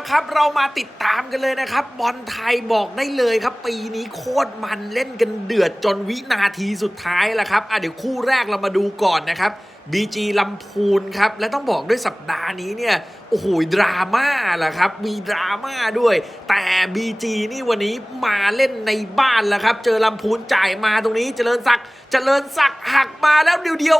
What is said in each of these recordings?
ละครับ เรามาติดตามกันเลยนะครับ บอลไทยบอกได้เลยครับ ปีนี้โคตรมันเล่นกันเดือดจนวินาทีสุดท้ายแล้วครับอะเดี๋ยวคู่แรกเรามาดูก่อนนะครับ BG ลำพูนครับ และต้องบอกด้วยสัปดาห์นี้เนี่ย โอ้โหดราม่าแหละครับ มีดราม่าด้วย แต่ BG นี่วันนี้มาเล่นในบ้านแล้วครับ เจอลำพูนจ่ายมาตรงนี้เจริญศักดิ์เจริญศักดิ์หักมาแล้วเดียว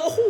ๆโอ้โห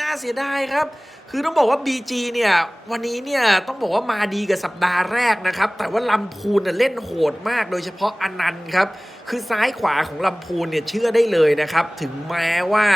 น่าเสียดายครับ คือต้องบอกว่า BG เนี่ยวันนี้เนี่ยต้องบอกว่ามาดีกับสัปดาห์แรกนะครับ แต่ว่าลำพูนเน่ยเล่นโหดมากโดยเฉพาะอนันต์ครับ คือซ้ายขวาของลำพูนเนี่ยเชื่อได้เลยนะครับ ถึงแม้ว่า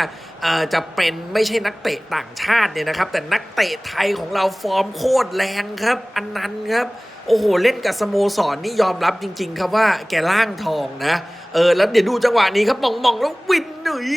จะเป็นไม่ใช่นักเตะต่างชาติเนี่ยนะครับ แต่นักเตะไทยของเราฟอร์มโคตรแรงครับอนันต์ครับโอ้โห เล่นกับสโมสรนนี่ยอมรับจริง ๆ ครับว่าแกล่างทองนะเออแล้วเดี๋ยวดูจังหวะนี้ครับมองมองแล้ววิน หนุ่ย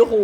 โอ้โห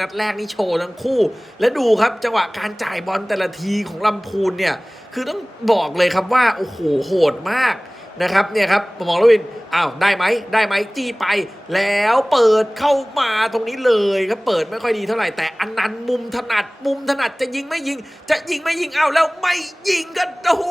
นัดแรกนี่โชว์ทั้งคู่ และดูครับจังหวะการจ่ายบอลแต่ละทีของลำพูนเนี่ย คือต้องบอกเลยครับว่า โอ้โห โหดมาก นะครับเนี่ยครับมองลวินอ้าวได้ไหมได้ไหมจี้ไป แล้วเปิดเข้ามาตรงนี้เลยครับเปิดไม่ค่อยดีเท่าไหร่แต่อันนั้นมุมถนัดมุมถนัดจะยิงไม่ยิง จะยิงไม่ยิงอ้าวแล้วไม่ยิงก็โอ้โห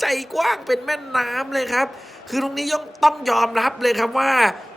ใจกว้างเป็นแม่น้ำเลยครับ คือตรงนี้ย่อมต้องยอมรับเลยครับว่า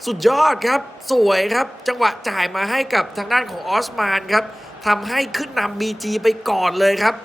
สุดยอดครับ สวยครับ จังหวะจ่ายมาให้กับทางด้านของออสมานครับทำให้ขึ้นนำ BG ไปก่อนเลยครับ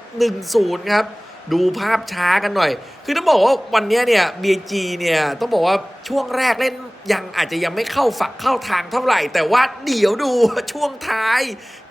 1-0 ครับ ดูภาพช้ากันหน่อย คือต้องบอกว่าวันนี้เนี่ย BG เนี่ยต้องบอกว่าช่วงแรกเล่นยังอาจจะยังไม่เข้าฝักเข้าทางเท่าไหร่ แต่ว่าเดี๋ยวดูช่วงท้าย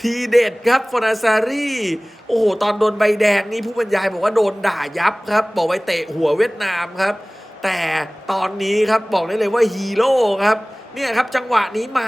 ทีเด็ดครับฟอนาซารีโอ้โห ตอนโดนใบแดงนี่ผู้บรรยายบอกว่าโดนด่ายับครับ บอกไว้เตะหัวเวียดนามครับ แต่ตอนนี้ครับบอกได้เลยว่าฮีโร่ครับ เนี่ยครับจังหวะนี้มา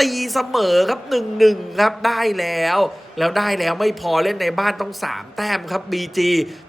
ตีเสมอครับ1นหนึ่งครับได้แล้ว แล้วได้แล้วไม่พอเล่นในบ้านต้อง 3 แต้มครับ BG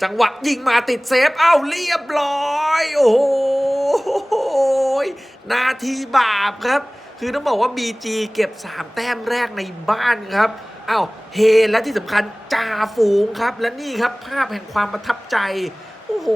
จังหวะยิงมาติดเซฟเอ้าเรียบร้อย โอ้โหนาทีบาปครับ คือต้องบอกว่า BG เก็บ 3 แต้มแรกในบ้านครับเอ้าเฮและที่สำคัญจ่าฝูงครับ และนี่ครับภาพแห่งความประทับใจ โอ้โห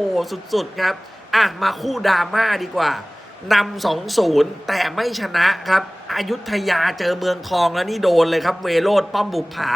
สุดๆครับ อะ มาคู่ดราม่าดีกว่านำสองศูนย์แต่ไม่ชนะครับ อายุทยาเจอเมืองทองแล้วนี่โดนเลยครับ เวโรดป้อมบุปผา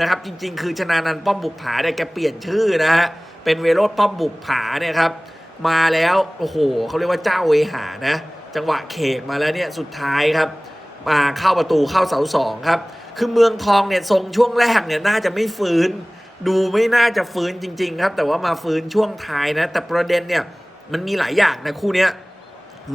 นะครับ จริง ๆ คือชนานันป้อมบุปผาเนี่ยแกเปลี่ยนชื่อนะฮะเป็นเวโรดป้อมบุปผาเนี่ยครับมาแล้วโอ้โหเขาเรียกว่าเจ้าเวหานะ จังหวะเขกมาแล้วเนี่ยสุดท้ายครับมาเข้าประตูเข้าเสาสองครับ คือเมืองทองเนี่ยทรงช่วงแรกเนี่ยน่าจะไม่ฟื้น ดูไม่น่าจะฟื้นจริง ๆ ครับ แต่ว่ามาฟื้นช่วงท้ายนะ แต่ประเด็นเนี่ยมันมีหลายอย่างนะคู่เนี้ย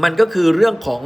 มันก็คือเรื่องของ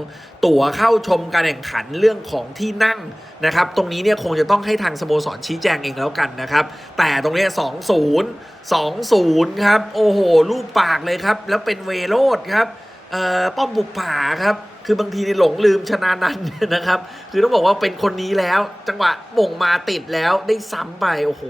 ตั๋วเข้าชมการแข่งขันเรื่องของที่นั่งนะครับ ตรงนี้เนี่ยคงจะต้องให้ทางสโมสรชี้แจงเองแล้วกันนะครับ แต่ตรงนี้สองศูนย์สองศูนย์ครับ โอ้โหรูปปากเลยครับ แล้วเป็นเวโรดครับเอ่อป้อมบุกผาครับ คือบางทีนี่หลงลืมชนะนันนะครับ คือต้องบอกว่าเป็นคนนี้แล้ว จังหวะบ่งมาติดแล้วได้ซ้ำไป โอ้โห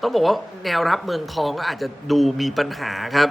ต้องบอกว่าแนวรับเมืองทองก็อาจจะดูมีปัญหาครับ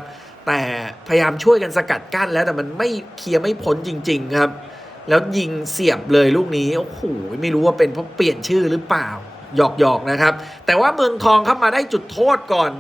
แต่พยายามช่วยกันสกัดกั้นแล้วแต่มันไม่เคลียร์ไม่พ้นจริง ๆ ครับ แล้วยิงเสียบเลยลูกนี้โอ้โหไม่รู้ว่าเป็นเพราะเปลี่ยนชื่อหรือเปล่าหยอกหยอกๆนะครับ แต่ว่าเมืองทองเข้ามาได้จุดโทษก่อน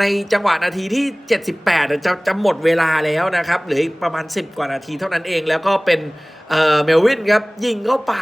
ในจังหวะนาทีที่ 78 จะจะหมดเวลาแล้วนะครับเหลืออีกประมาณ 10 กว่านาทีเท่านั้นเองแล้วก็เป็นเอ่อเมลวินครับ ยิงเข้าไป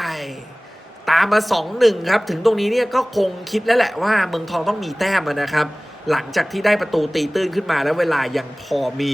ตามมา 2-1 ครับ ถึงตรงนี้เนี่ยก็คงคิดแล้วแหละว่าเมืองทองต้องมีแต้มนะครับ หลังจากที่ได้ประตูตีตื้นขึ้นมาแล้วเวลายังพอมี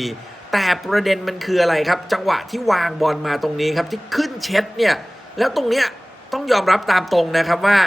แต่ประเด็นมันคืออะไรครับ จังหวะที่วางบอลมาตรงนี้ครับที่ขึ้นเช็ดเนี่ยแล้วตรงเนี้ยต้องยอมรับตามตรงนะครับว่า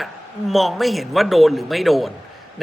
มองไม่เห็นว่าโดนหรือไม่โดน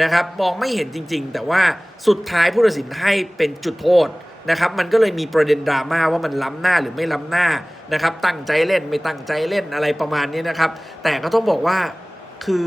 นะครับมองไม่เห็นจริง ๆ แต่ว่าสุดท้ายผู้ตัดสินให้เป็นจุดโทษนะครับมันก็เลยมีประเด็นดราม่าว่ามันล้ำหน้าหรือไม่ล้ำหน้านะครับตั้งใจเล่นไม่ตั้งใจเล่นอะไรประมาณนี้นะครับ แต่ก็ต้องบอกว่าคือ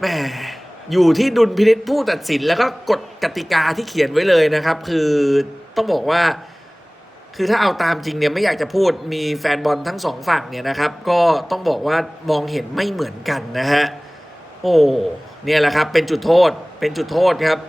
แหม อยู่ที่ดุลพินิษผู้ตัดสินแล้วก็กฎกติกาที่เขียนไว้เลยนะครับ คือต้องบอกว่า คือถ้าเอาตามจริงเนี่ยไม่อยากจะพูดมีแฟนบอลทั้งสองฝั่งเนี่ยนะครับ ก็ต้องบอกว่ามองเห็นไม่เหมือนกันนะฮะโอ้เนี่ยแหละครับ เป็นจุดโทษ เป็นจุดโทษครับ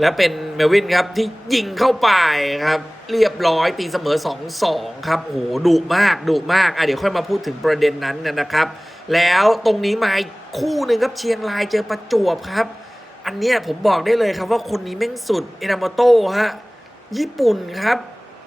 และเป็นเมลวินครับที่ยิงเข้าไปครับ เรียบร้อยตีเสมอ 2-2 ครับโหดุมากดุมากอะเดี๋ยวค่อยมาพูดถึงประเด็นนั้นนะครับ แล้วตรงนี้มาคู่หนึ่งครับเชียงรายเจอประจวบครับ อันเนี้ยผมบอกได้เลยครับว่าคนนี้แม่งสุดเอนาโมโต้ฮะญี่ปุ่นครับ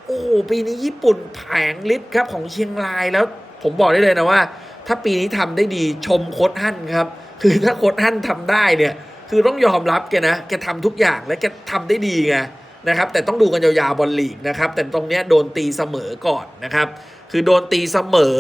โอ้โหปีนี้ญี่ปุ่นแผงฤทธิ์ครับของเชียงรายแล้ว ผมบอกได้เลยนะว่า ถ้าปีนี้ทำได้ดีชมโค้ดฮั่นครับ คือถ้าโค้ดฮั่นทำได้เนี่ย คือต้องยอมรับแกนะแกทำทุกอย่างและแกทำได้ดีไง นะครับแต่ต้องดูกันยาวๆบอลลีกนะครับแต่ตรงเนี้ยโดนตีเสมอก่อนนะครับคือโดนตีเสมอ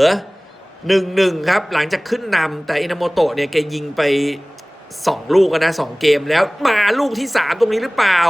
หนึ่งหนึ่งครับหลังจากขึ้นนำแต่อินาโมโตะเนี่ยแกยิงไป 2 ลูกนะสองเกมแล้วมาลูกที่ 3 ตรงนี้หรือเปล่า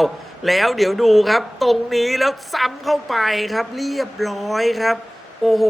แล้วเดี๋ยวดูครับ ตรงนี้แล้วซ้ำเข้าไปครับ เรียบร้อยครับ โอ้โห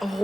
โอ้โห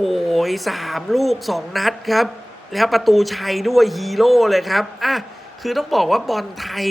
สามลูกสองนัดครับ แล้วประตูชัยด้วยฮีโร่เลยครับอะคือต้องบอกว่าบอลไทย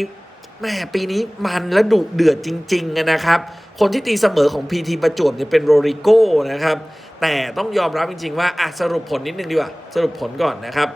แหมปีนี้มันและดุเดือดจริง ๆ นะครับ คนที่ตีเสมอของพีทีประจวบเนี่ยเป็นโรริโก้นะครับ แต่ต้องยอมรับจริง ๆ ว่าอะสรุปผลนิดนึงดีกว่า สรุปผลก่อนนะครับ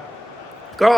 ก็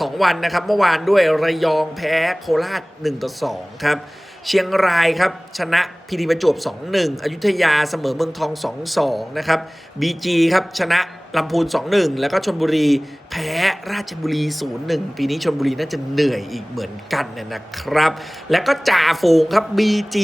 สองวันนะครับ เมื่อวานด้วยระยองแพ้โคราช1ต่อ2ครับเชียงรายครับ ชนะพีทีประจวบ 2-1 อยุธยาเสมอเมืองทอง 2-2 นะครับ BG ครับ ชนะ ลำพูน 2-1 แล้วก็ชนบุรีแพ้ราชบุรี 0-1 ปีนี้ชนบุรีน่าจะเหนื่อยอีกเหมือนกันเนี่ยนะครับ แล้วก็จ่าฝูงครับ BG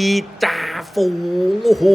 จ่าฝูง โอ้โห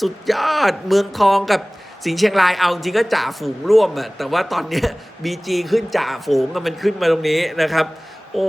สุดยอดเมืองทองกับสิงห์เชียงรายเอาจริงก็จ่าฝูงร่วมอะแต่ว่าตอนนี้บีจีขึ้นจ่าฝูงมันขึ้นมาตรงนี้นะครับ โอ้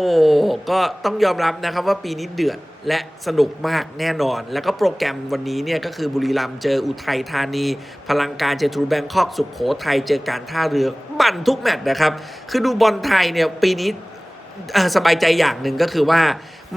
ก็ต้องยอมรับนะครับว่าปีนี้เดือด และสนุกมากแน่นอน แล้วก็โปรแกรมวันนี้เนี่ยก็คือบุรีรัมย์เจออุทัยธานี พลังการเจอทรูแบงคอกสุขโขทัยเจอการท่าเรือบันทุกแมตช์นะครับ คือดูบอลไทยเนี่ยปีนี้สบายใจอย่างหนึ่งก็คือว่า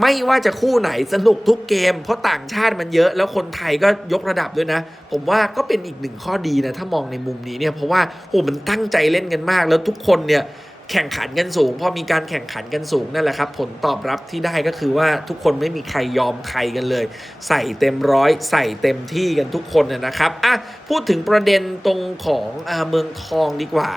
ไม่ว่าจะคู่ไหนสนุกทุกเกม เพราะต่างชาติมันเยอะ แล้วคนไทยก็ยกระดับด้วยนะ ผมว่าก็เป็นอีกหนึ่งข้อดีนะ ถ้ามองในมุมนี้เนี่ยเพราะว่าโหมันตั้งใจเล่นกันมากแล้วทุกคนเนี่ย แข่งขันกันสูง พอมีการแข่งขันกันสูงนั่นแหละครับ ผลตอบรับที่ได้ก็คือว่าทุกคนไม่มีใครยอมใครกันเลย ใส่เต็มร้อยใส่เต็มที่กันทุกคนนะนะครับอะพูดถึงประเด็นตรงของอาเมืองทองดีกว่า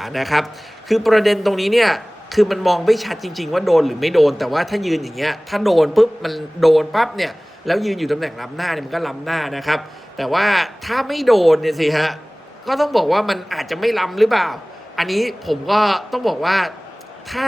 นะครับ คือประเด็นตรงนี้เนี่ยคือมันมองไม่ชัดจริง ๆ ว่าโดนหรือไม่โดน แต่ว่าถ้ายืนอย่างเงี้ยถ้าโดนปุ๊บมันโดนปั๊บเนี่ยแล้วยืนอยู่ตำแหน่งล้ำหน้าเนี่ยมันก็ล้ำหน้านะครับ แต่ว่าถ้าไม่โดนเนี่ยสิฮะก็ต้องบอกว่ามันอาจจะไม่ล้ำหรือเปล่า อันนี้ผมก็ต้องบอกว่า ถ้า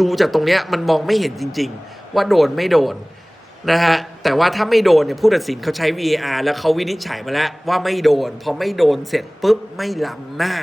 ดูจากตรงเนี้ยมันมองไม่เห็นจริง ๆ ว่าโดนไม่โดนนะฮะแต่ว่าถ้าไม่โดนเนี่ยผู้ตัดสินเขาใช้ VAR แล้วเขาวินิจฉัยมาแล้วว่าไม่โดน พอไม่โดนเสร็จปุ๊บไม่ล้ำหน้า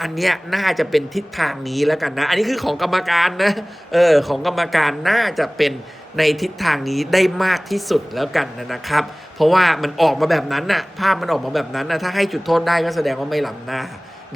อันเนี้ยน่าจะเป็นทิศทางนี้แล้วกันนะ อันนี้คือของกรรมการนะเออของกรรมการน่าจะเป็นในทิศทางนี้ได้มากที่สุดแล้วกันนะครับ เพราะว่ามันออกมาแบบนั้นน่ะภาพมันออกมาแบบนั้นน่ะถ้าให้จุดโทษได้ก็แสดงว่าไม่ล้ำหน้า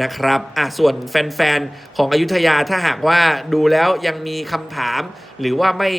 นะครับอะส่วนแฟนๆ ของอยุธยาถ้าหากว่าดูแล้วยังมีคำถาม หรือว่าไม่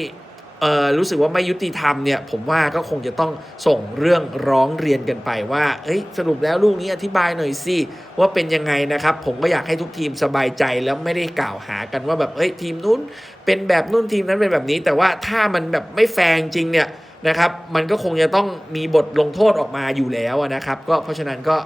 เออรู้สึกว่าไม่ยุติธรรมเนี่ยผมว่าก็คงจะต้องส่งเรื่องร้องเรียนกันไปว่าเอ้ยสรุปแล้วลูกนี้อธิบายหน่อยสิว่าเป็นยังไงนะครับ ผมก็อยากให้ทุกทีมสบายใจแล้วไม่ได้กล่าวหากันว่าแบบเอ้ยทีมนู้นเป็นแบบนู้นทีมนั้นเป็นแบบนี้ แต่ว่าถ้ามันแบบไม่แฟร์จริงเนี่ยนะครับ มันก็คงจะต้องมีบทลงโทษออกมาอยู่แล้วนะครับ ก็เพราะฉะนั้นก็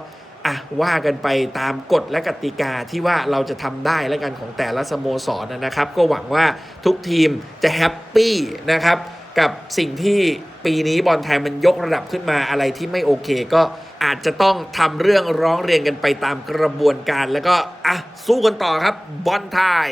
อะว่ากันไปตามกฎและกติกาที่ว่าเราจะทำได้แล้วกันของแต่ละสโมสรนะครับ ก็หวังว่าทุกทีมจะแฮปปี้นะครับกับสิ่งที่ปีนี้บอลไทยมันยกระดับขึ้นมาอะไรที่ไม่โอเค ก็อาจจะต้องทำเรื่องร้องเรียนกันไปตามกระบวนการ แล้วก็อะสู้กันต่อครับบอลไทย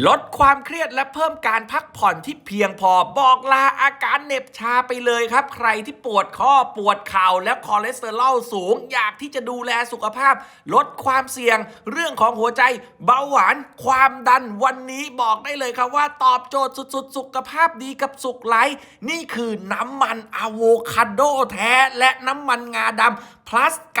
ลดความเครียดและเพิ่มการพักผ่อนที่เพียงพอบอกลาอาการเหน็บชาไปเลยครับ ใครที่ปวดข้อปวดเข่าและคอเลสเตอรอลสูง อยากที่จะดูแลสุขภาพ ลดความเสี่ยง เรื่องของหัวใจ เบาหวาน ความดันวันนี้บอกได้เลยครับว่าตอบโจทย์สุดๆ สุขภาพดีกับสุขไลท์นี่คือน้ำมันอะโวคาโดแท้และน้ำมันงาดำ plus ก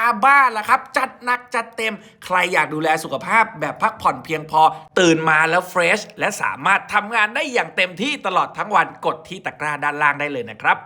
าบ้าละครับ จัดหนักจัดเต็ม ใครอยากดูแลสุขภาพแบบพักผ่อนเพียงพอ ตื่นมาแล้วเฟรชและสามารถทำงานได้อย่างเต็มที่ตลอดทั้งวันกดที่ตะกร้าด้านล่างได้เลยนะครับ